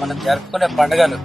మనం జరుపుకునే పండుగలు.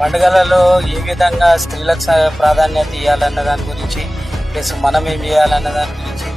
పండుగలలో ఏ విధంగా స్త్రీలకు ప్రాధాన్యత ఇవ్వాలన్న దాని గురించి ప్లస్ మనం ఏం చేయాలన్న దాని గురించి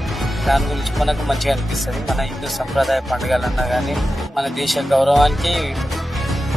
దాని గురించి మనకు మంచిగా అనిపిస్తుంది. మన హిందూ సంప్రదాయ పండుగలన్నా కానీ మన దేశ గౌరవానికి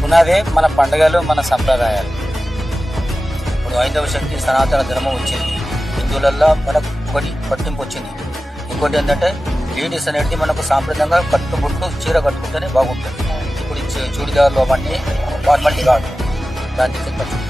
ఉన్నదే మన పండుగలు మన సంప్రదాయాలు. ఇప్పుడు ఐదవ శక్తి సనాతన ధర్మం వచ్చింది. హిందువులలో మనకు ఒకటి పట్టింపు వచ్చింది. ఇంకోటి ఏంటంటే లేడీస్ అనేది మనకు సాంప్రదాయంగా కట్టుబుట్టు చీర కట్టుకుంటేనే బాగుంటుంది. చూడిదార్లు అవన్నీ ఫార్మాలిటీ కాదు. దానికి చెప్పచ్చు.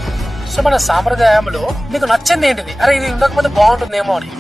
సో మన సాంప్రదాయంలో మీకు నచ్చింది ఏంటిది? అరే ఇది ఉండకపోతే బాగుంటుందేమో అని.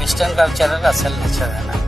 వెస్టర్న్ కల్చర్ అనేది అస్సలు నచ్చదు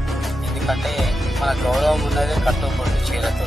ఎందుకంటే మన గౌరవం ఉన్నది కట్టుబడి చీరతో.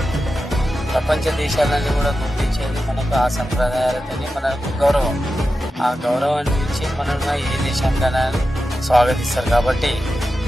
ప్రపంచ దేశాలన్నీ కూడా గుర్తించేది మనకు ఆ సంప్రదాయాలతోనే మనకు గౌరవం. ఆ గౌరవాన్ని ఇచ్చి మనం ఏ దేశానికైనా స్వాగతిస్తారు కాబట్టి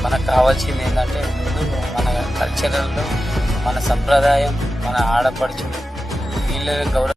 మనకు కావాల్సింది ఏంటంటే ముందు మన కల్చరల్లో మన సంప్రదాయం మన ఆడపడుచులు వీళ్ళ గౌరవం